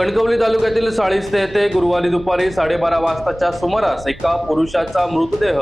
कणकवली तालुक्यातील साळिस्ते येथे गुरुवारी दुपारी साडेबारा वाजताच्या सुमारास एका पुरुषाचा मृतदेह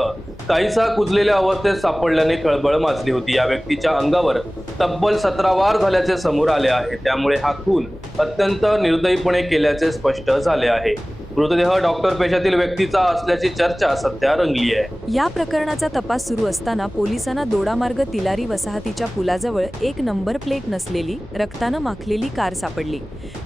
काहीसा कुजलेल्या अवस्थेत सापडल्याने खळबळ माजली होती. या व्यक्तीच्या अंगावर तब्बल सतरा वार झाल्याचे समोर आले आहे. त्यामुळे हा खून अत्यंत निर्दयीपणे केल्याचे स्पष्ट झाले आहे. मृतदेह डॉक्टर पेशातील व्यक्तीचा असल्याची चर्चा सध्या रंगली आहे. या प्रकरणाचा तपास सुरू असताना पोलिसांना दोडामार्ग तिलारी वसाहतीच्या पुलाजवळ एक नंबर प्लेट नसलेली रक्तानं माखलेली कार सापडली.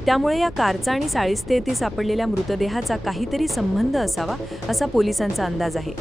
त्यामुळे या कारचा आणि साळिस्ते येथे सापडलेल्या मृतदेहाचा काहीतरी संबंध असावा असा पोलिसांचा अंदाज आहे.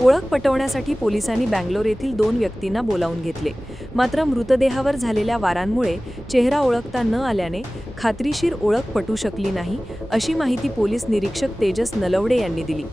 ओळख पटवण्यासाठी पोलिसांनी बँगलोर येथील दोन व्यक्तींना बोलावून घेतले. मात्र मृतदेहावर झालेल्या वारांमुळे चेहरा ओळखता न आल्याने खात्रीशीर ओळख पटू शकली नाही अशी माहिती पोलीस निरीक्षक तेजस नलवडे यांनी दिली.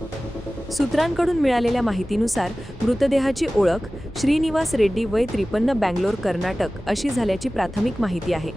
सूत्रांकडून मिळालेल्या माहितीनुसार मृतदेहाची ओळख श्रीनिवास रेड्डी वय त्रिपन्न बँगलोर कर्नाटक अशी झाल्याची प्राथमिक माहिती आहे.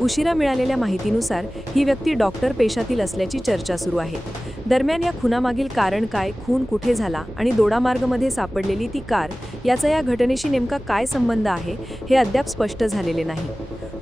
उशिरा मिळालेल्या माहितीनुसार ही व्यक्ती डॉक्टर पेशातील असल्याची चर्चा सुरू आहे. दरम्यान या खुनामागील कारण काय खून कुठे झाला आणि दोडामार्गमध्ये सापडलेली ती कार याचा या घटनेशी नेमका काय संबंध आहे हे अद्याप स्पष्ट झालेले नाही.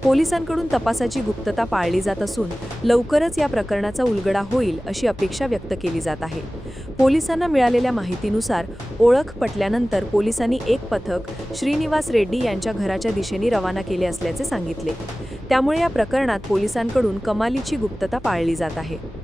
पोलिसांकडून तपासाची गुप्तता पाळली जात असून लवकरच या प्रकरणाचा उलगडा होईल अशी अपेक्षा व्यक्त केली जात आहे. पोलिसांना मिळालेल्या माहितीनुसार ओळख पटल्यानंतर पोलिसांनी एक पथक श्रीनिवास रेड्डी यांच्या घराच्या दिशेने रवाना केले असल्याचे सांगितले. त्यामुळे या प्रकरणात पोलिसांकडून कमालीची गुप्तता पाळली जात आहे.